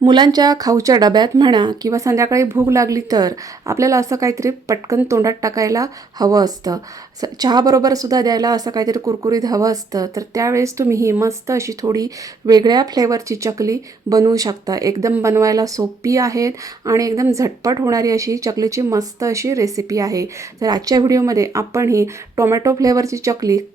मुलांच्या खाऊच्या डब्यात म्हणा किंवा संध्याकाळी भूक लागली तर आपल्याला असं काहीतरी पटकन तोंडात टाकायला हवं असतं. स चहाबरोबर सुद्धा द्यायला असं काहीतरी कुरकुरीत हवं असतं. तर त्यावेळेस तुम्ही ही मस्त अशी थोडी वेगळ्या फ्लेवरची चकली बनवू शकता. एकदम बनवायला सोपी आहेत आणि एकदम झटपट होणारी अशी चकलीची मस्त अशी रेसिपी आहे. तर आजच्या व्हिडिओमध्ये आपण ही टोमॅटो फ्लेवरची चकली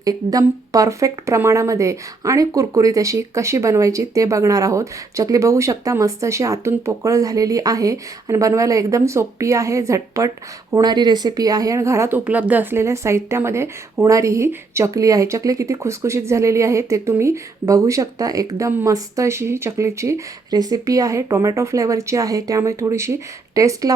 एकदम परफेक्ट प्रमाणामध्ये आणि कुरकुरीत अशी कशी बनवायची ते बघणार आहोत. चकली बघू शकता मस्त मस्त अशी आतून पोकळ झालेली आहे आणि बनवायला एकदम सोपी आहे झटपट होणारी रेसिपी आहे आणि घरात उपलब्ध असलेल्या साहित्यामध्ये होणारी ही चकली आहे. चकली किती खुसखुशीत झालेली आहे ते तुम्ही बघू शकता. एकदम मस्त अशी ही चकलीची रेसिपी आहे. टोमॅटो फ्लेवरची आहे. त्यामुळे थोडीशी टेस्टला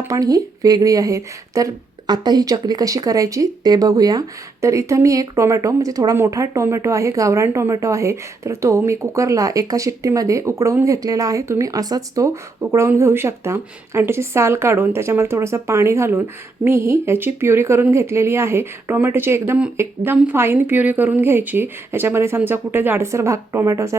पण ही वेगळी आहे. तर आता ही चकली कशी करायची ते बघूया. तर इथं मी एक टोमॅटो म्हणजे थोडा मोठा टोमॅटो आहे गावरान टोमॅटो आहे. तर तो मी कुकरला एका शिट्टीमध्ये उकडवून घेतलेला आहे. तुम्ही असंच तो उकडवून घेऊ शकता. आणि त्याची साल काढून त्याच्यामध्ये थोडंसं पाणी घालून मी ही याची प्युरी करून घेतलेली आहे. टोमॅटोची एकदम एकदम फाईन प्युरी करून घ्यायची. याच्यामध्ये समजा कुठे जाडसर भाग टोमॅटोचा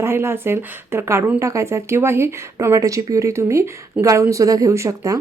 राहिला असेल तर काढून टाकायचा किंवा ही टोमॅटोची प्युरी तुम्ही गाळूनसुद्धा घेऊ शकता.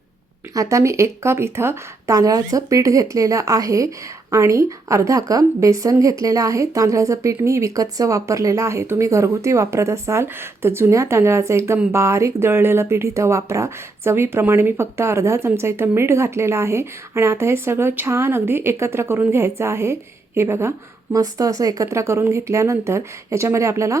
आता मी एक कप इथं तांदळाचं पीठ घेतलेलं आहे आणि अर्धा कप बेसन घेतलेलं आहे. तांदळाचं पीठ मी विकतचं वापरलेलं आहे. तुम्ही घरगुती वापरत असाल तर जुन्या तांदळाचं एकदम बारीक दळलेलं पीठ इथं वापरा. चवीप्रमाणे मी फक्त अर्धा चमचा इथं मीठ घातलेलं आहे. आणि आता हे सगळं छान अगदी एकत्र करून घ्यायचं आहे. हे बघा मस्त असं एकत्र करून घेतल्यानंतर याच्यामध्ये आपल्याला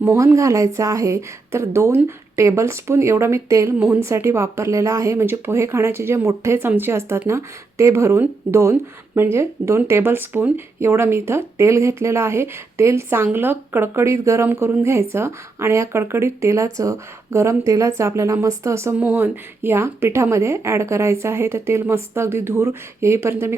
मोहन घालायचं आहे. तर दोन टेबलस्पून एवढं मी तेल मोहनसाठी वापरलेलं आहे. म्हणजे पोहे खाण्याचे जे मोठे चमचे असतात ना ते भरून दोन म्हणजे दोन टेबलस्पून एवढं मी इथं तेल घेतलेलं आहे. तेल चांगलं कडकडीत गरम करून घ्यायचं आणि या कडकडीत तेलाचं गरम तेलाचं आपल्याला मस्त असं मोहन या पिठामध्ये ॲड करायचं आहे. तर तेल मस्त अगदी धूर येईपर्यंत मी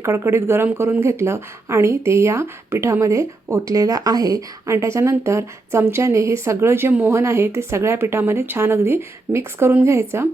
कडकडीत गरम करून घेतलं आणि ते या पिठामध्ये ओतलेलं आहे. आणि त्याच्यानंतर चमच्याने हे सगळं जे मोहन आहे ते सगळ्या पिठामध्ये छान अगदी मिक्स करून घ्यायचं.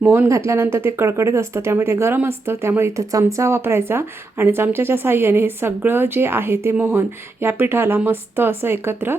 मोहन घातल्यानंतर ते कडकडीत असतं त्यामुळे ते गरम असतं त्यामुळे इथं चमचा वापरायचा आणि चमच्याच्या साह्याने हे सगळं जे आहे ते मोहन या पिठाला मस्त असं एकत्र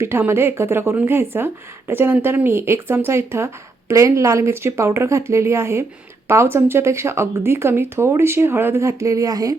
पिठामध्ये एकत्र करून घ्यायचं. त्याच्यानंतर मी एक चमचा इथं प्लेन लाल मिरची पावडर घातलेली आहे. पाव चमच्यापेक्षा अगदी कमी थोडीशी हळद घातलेली आहे.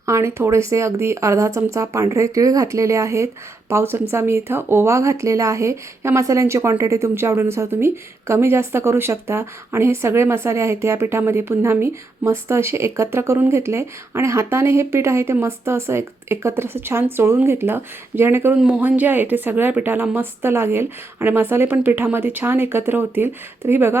आणि थोडेसे अगदी अर्धा चमचा पांढरे तीळ घातलेले आहेत. पाव चमचा मी इथं ओवा घातलेला आहे. या मसाल्यांची क्वांटिटी तुमच्या आवडीनुसार तुम्ही कमी जास्त करू शकता. आणि हे सगळे मसाले आहेत या पिठामध्ये पुन्हा मी मस्त असे एकत्र करून घेतले. आणि हाताने हे पीठ आहे ते मस्त असं एक एकत्र असं छान चोळून घेतलं. जेणेकरून मोहन जे आहे ते सगळ्या पिठाला मस्त लागेल. आणि मसाले पण पिठामध्ये छान एकत्र होतील. तर ही बघा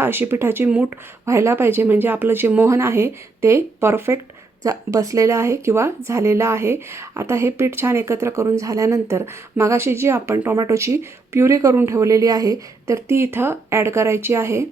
अशी पिठाची मूठ व्हायला पाहिजे. म्हणजे आपलं जे मोहन आहे ते परफेक्ट जा बसलेलं आहे किंवा झालेलं आहे. आता हे पीठ छान एकत्र करून झाल्यानंतर मागाशी जी आपण टोमॅटोची प्युरी करून ठेवलेली आहे तर ती इथं ॲड करायची आहे.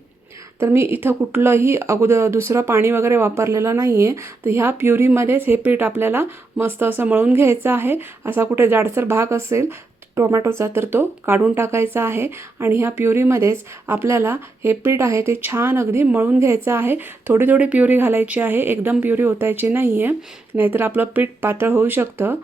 तर मी इथं कुठलंही अगोदर दुसरं पाणी वगैरे वापरलेलं नाही आहे तर ह्या प्युरीमध्येच हे पीठ आपल्याला मस्त असं मळून घ्यायचं आहे. असा कुठे जाडसर भाग असेल टोमॅटोचा तर तो काढून टाकायचा आहे आणि ह्या प्युरीमध्येच आपल्याला हे पीठ आहे ते छान अगदी मळून घ्यायचं आहे. थोडी थोडी प्युरी घालायची आहे. एकदम प्युरी ओतायची नाही आहे नाहीतर आपलं पीठ पातळ होऊ शकतं.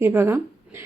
हे बघा.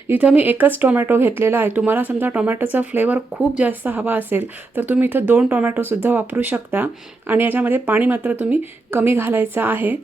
इथं मी एकच टोमॅटो घेतलेला आहे. तुम्हाला समजा टोमॅटोचा फ्लेवर खूप जास्त हवा असेल तर तुम्ही इथं दोन टोमॅटोसुद्धा वापरू शकता. आणि याच्यामध्ये पाणी मात्र तुम्ही कमी घालायचं आहे.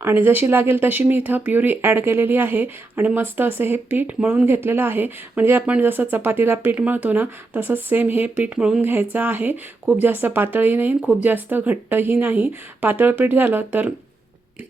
आणि जशी लागेल तशी मी इथं प्युरी ॲड केलेली आहे. आणि मस्त असं हे पीठ मळून घेतलेलं आहे. म्हणजे आपण जसं चपातीला पीठ मळतो ना तसंच सेम हे पीठ मळून घ्यायचं आहे. खूप जास्त पातळही नाही खूप जास्त घट्टही नाही. पातळ पीठ झालं तर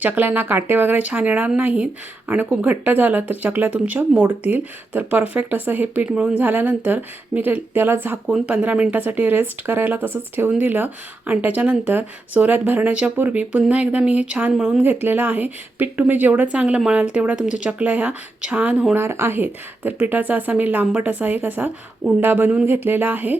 चकल्यांना काटे वगैरे छान येणार नाहीत आणि खूप घट्ट झालं तर चकल्या तुमच्या मोडतील. तर परफेक्ट असं हे पीठ मिळून झाल्यानंतर मी ते त्याला झाकून पंधरा मिनटासाठी रेस्ट करायला तसंच ठेवून दिलं. आणि त्याच्यानंतर सोऱ्यात भरण्याच्या पूर्वी पुन्हा एकदा मी हे छान मळून घेतलेलं आहे. पीठ तुम्ही जेवढं चांगलं मळाल तेवढ्या तुमच्या चकल्या ह्या छान होणार आहेत. तर पिठाचा असा मी लांबट असा एक असा उंडा बनवून घेतलेला आहे.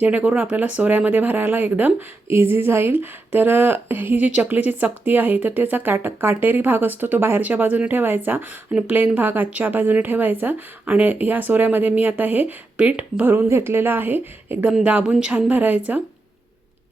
जेणेकरून आपल्याला सोऱ्यामध्ये भरायला एकदम इझी जाईल. तर ही जी चकलीची चकती आहे तर त्याचा काट काटेरी भाग असतो तो बाहेरच्या बाजूने ठेवायचा आणि प्लेन भाग आजच्या बाजूने ठेवायचा. आणि ह्या सोऱ्यामध्ये मी आता हे पीठ भरून घेतलेलं आहे. एकदम दाबून छान भरायचं.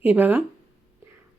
हे बघा.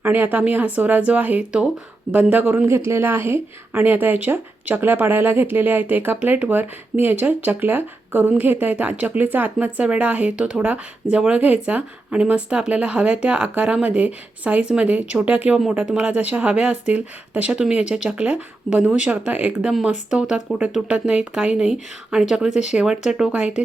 आणि आता मी हा सोरा जो आहे तो बंद करून घेतलेला आहे आणि आता याच्या चकल्या पाडायला घेतलेल्या आहेत. एका प्लेटवर मी याच्या चकल्या करून घेत आहे. त्या चकलीचा आतमधचा वेडा आहे तो थोडा जवळ घ्यायचा आणि मस्त आपल्याला हव्या त्या आकारामध्ये साईजमध्ये छोट्या किंवा मोठ्या तुम्हाला जशा हव्या असतील तशा तुम्ही याच्या चकल्या बनवू शकता. एकदम मस्त होतात कुठे तुटत नाहीत काही नाही. आणि चकलीचं शेवटचं टोक आहे ते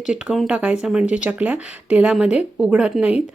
चिटकवून टाकायचं म्हणजे चकल्या तेलामध्ये उघडत नाहीत.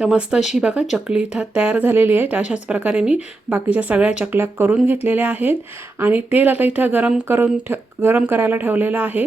तर मस्त अशी बघा चकली इथं तयार झालेली आहे. तर अशाच प्रकारे मी बाकीच्या सगळ्या चकल्या करून घेतलेल्या आहेत. आणि तेल आता इथं गरम करून ठे गरम करायला ठेवलेलं आहे.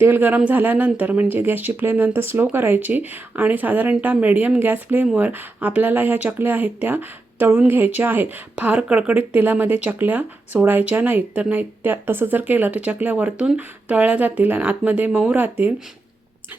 तेल गरम झाल्यानंतर म्हणजे गॅसची फ्लेम नंतर स्लो करायची आणि साधारणतः मीडियम गॅस फ्लेमवर आपल्याला ह्या चकल्या आहेत त्या तळून घ्यायच्या आहेत. फार कडकडीत तेलामध्ये चकल्या सोडायच्या नाहीत. तर नाही त्या तसं जर केलं तर चकल्या वरतून तळल्या जातील आणि आतमध्ये मऊ राहतील.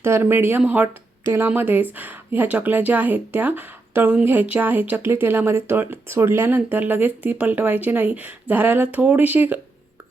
तर मीडियम हॉट तेलामध्येच ह्या चकल्या ज्या आहेत त्या तळून घ्यायच्या आहेत. चकली तेलामध्ये तळ सोडल्यानंतर लगेच ती पलटवायची नाही. झाराला थोडीशी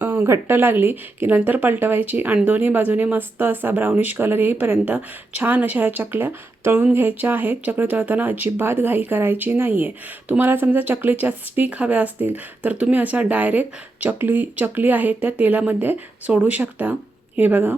घट्ट लागली की नंतर पलटवायची आणि दोन्ही बाजूने मस्त असा ब्राउनिश कलर येईपर्यंत छान अशा ह्या चकल्या तळून घ्यायच्या आहेत. चकली तळताना अजिबात घाई करायची नाही आहे तुम्हाला समजा चकलीच्या स्टिक हव्या असतील तर तुम्ही अशा डायरेक्ट चकली चकली आहेत त्या तेलामध्ये सोडू शकता. हे बघा.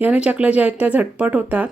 याने चकल्या ज्या आहेत त्या झटपट होतात.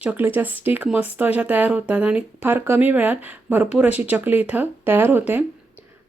चकलीच्या स्टिक मस्त अशा तयार होतात आणि फार कमी वेळात भरपूर अशी चकली इथं तयार होते.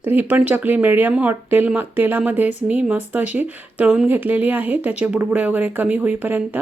तर ही पण चकली मीडियम हॉट तेल मा तेलामध्येच मी मस्त अशी तळून घेतलेली आहे. त्याचे बुडबुडे वगैरे कमी होईपर्यंत.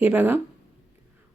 हे बघा.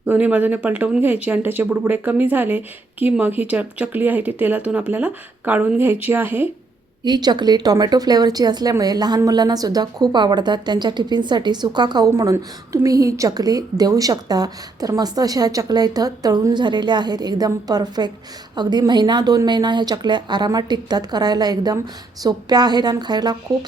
दोन्ही बाजूने पलटवून घ्यायची आणि त्याचे बुडबुडे कमी झाले की मग ही च चकली आहे ती तेलातून आपल्याला काढून घ्यायची आहे. ही चकली टोमॅटो फ्लेवरची असल्यामुळे लहान मुलांनासुद्धा खूप आवडतात. त्यांच्या टिफिनसाठी सुका खाऊ म्हणून तुम्ही ही चकली देऊ शकता. तर मस्त अशा ह्या चकल्या इथं तळून झालेल्या आहेत. एकदम परफेक्ट. अगदी महिना दोन महिना ह्या चकल्या आरामात टिकतात. करायला एकदम सोप्या आहेत आणि खायला खूप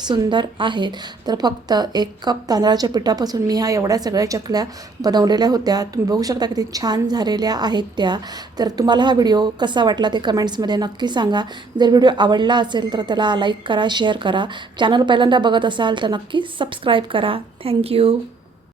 सुंदर आहेत. तर फक्त एक कप तांदळाच्या पिठापासून मी ह्या एवढ्या सगळ्या चकल्या बनवलेल्या होत्या. तुम्ही बघू शकता किती छान झालेल्या आहेत त्या. तर तुम्हाला हा व्हिडिओ कसा वाटला ते कमेंट्समध्ये नक्की सांगा. जर व्हिडिओ आवडला असेल तर त्याला लाईक करा शेअर करा. चॅनल पहिल्यांदा बघत असाल तर नक्की सबस्क्राईब करा. थँक्यू